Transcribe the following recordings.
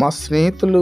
మా స్నేహితులు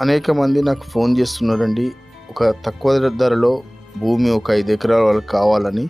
అనేక మంది నాకు ఫోన్ చేస్తున్నారండి. ఒక తక్కువ ధరలో భూమి ఒక ఐదు ఎకరాల వాళ్ళకి కావాలని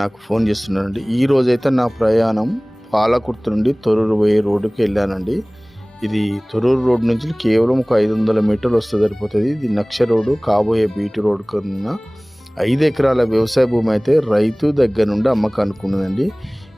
నాకు ఫోన్ చేస్తున్నారండి. ఈ రోజైతే నా ప్రయాణం పాలకుర్తి నుండి తొరూరు పోయే రోడ్డుకి వెళ్ళానండి. ఇది తొరూరు రోడ్ నుంచి కేవలం ఒక ఐదు వందల మీటర్లు వస్తే సరిపోతుంది. ఇది నక్ష రోడ్డు కాబోయే బీటీ రోడ్ కన్నా ఐదు ఎకరాల వ్యవసాయ భూమి అయితే రైతు దగ్గర నుండి అమ్మకానికి ఉన్నదండి.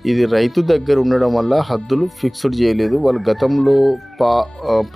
ఇది రైతు దగ్గర ఉండడం వల్ల హద్దులు ఫిక్స్డ్ చేయలేదు. వాళ్ళు గతంలో పా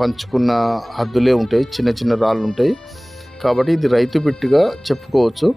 పంచుకున్న హద్దులే ఉంటాయి. చిన్న చిన్న రాళ్ళు ఉంటాయి. కాబట్టి ఇది రైతు బిట్టుగా చెప్పుకోవచ్చు.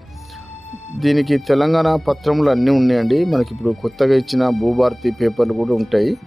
దీనికి తెలంగాణ పత్రములు అన్నీ ఉన్నాయండి. మనకి ఇప్పుడు కొత్తగా ఇచ్చిన భూభారతి పేపర్లు కూడా ఉంటాయి.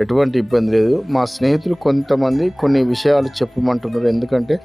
ఎటువంటి ఇబ్బంది లేదు. మా స్నేహితులు కొంతమంది కొన్ని విషయాలు చెప్పమంటున్నారు. ఎందుకంటే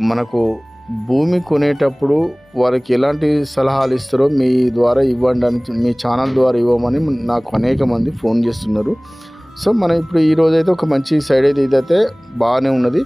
మనకు భూమి కొనేటప్పుడు వారికి ఎలాంటి సలహాలు ఇస్తారో మీ ద్వారా ఇవ్వండి అని మీ ఛానల్ ద్వారా ఇవ్వమని నాకు అనేక మంది ఫోన్ చేస్తున్నారు. సో మనం ఇప్పుడు ఈ అయితే ఒక మంచి సైడ్ అయితే ఇదైతే బాగానే ఉన్నది.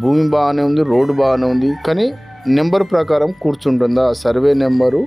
భూమి బాగానే ఉంది రోడ్డు బాగానే ఉంది. కానీ నెంబర్ ప్రకారం కూర్చుంటుందా? సర్వే నెంబరు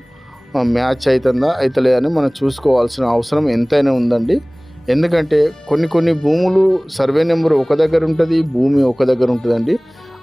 మ్యాచ్ అవుతుందా? అవుతలే అని మనం చూసుకోవాల్సిన అవసరం ఎంతైనా ఉందండి. ఎందుకంటే కొన్ని కొన్ని భూములు సర్వే నెంబర్ ఒక దగ్గర ఉంటుంది భూమి ఒక దగ్గర ఉంటుందండి.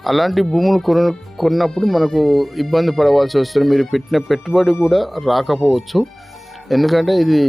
అలాంటి భూములు కొన కొన్నప్పుడు మనకు ఇబ్బంది పడవలసి వస్తుంది. మీరు పెట్టిన పెట్టుబడి కూడా రాకపోవచ్చు. ఎందుకంటే ఇది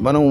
మనం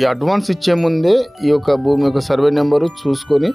ఈ అడ్వాన్స్ ఇచ్చే ముందే ఈ యొక్క భూమి యొక్క సర్వే నెంబరు చూసుకొని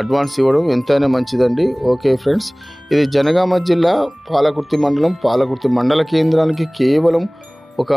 అడ్వాన్స్ ఇవ్వడం ఎంతైనా మంచిదండి. ఓకే ఫ్రెండ్స్ ఇది జనగామ జిల్లా పాలకుర్తి మండలం పాలకుర్తి మండల కేంద్రానికి కేవలం ఒక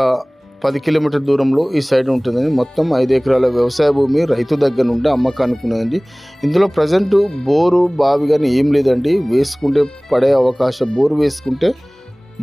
పది కిలోమీటర్ దూరంలో ఈ సైడ్ ఉంటుందండి. మొత్తం ఐదు ఎకరాల వ్యవసాయ భూమి రైతు దగ్గర నుండి అమ్మకానికి ఉన్నదండి ఇందులో ప్రజెంట్ బోరు బావి కానీ ఏం లేదండి. వేసుకుంటే పడే అవకాశం బోరు వేసుకుంటే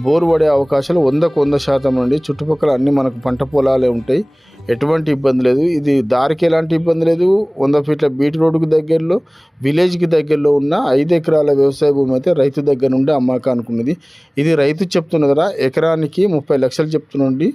బోరు పడే అవకాశాలు వందకు వంద శాతం అండి. చుట్టుపక్కల అన్నీ మనకు పంట పొలాలే ఉంటాయి. ఎటువంటి ఇబ్బంది లేదు. ఇది దారికి ఎలాంటి ఇబ్బంది లేదు. వంద ఫీట్ల బీట్ రోడ్డుకి దగ్గరలో విలేజ్కి దగ్గరలో ఉన్న ఐదు ఎకరాల వ్యవసాయ భూమి అయితే రైతు దగ్గర నుండి అమ్మకానికి ఇది రైతు చెప్తున్న కదా ఎకరానికి ముప్పై లక్షలు చెప్తున్నండి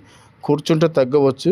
కూర్చుంటే తగ్గవచ్చు.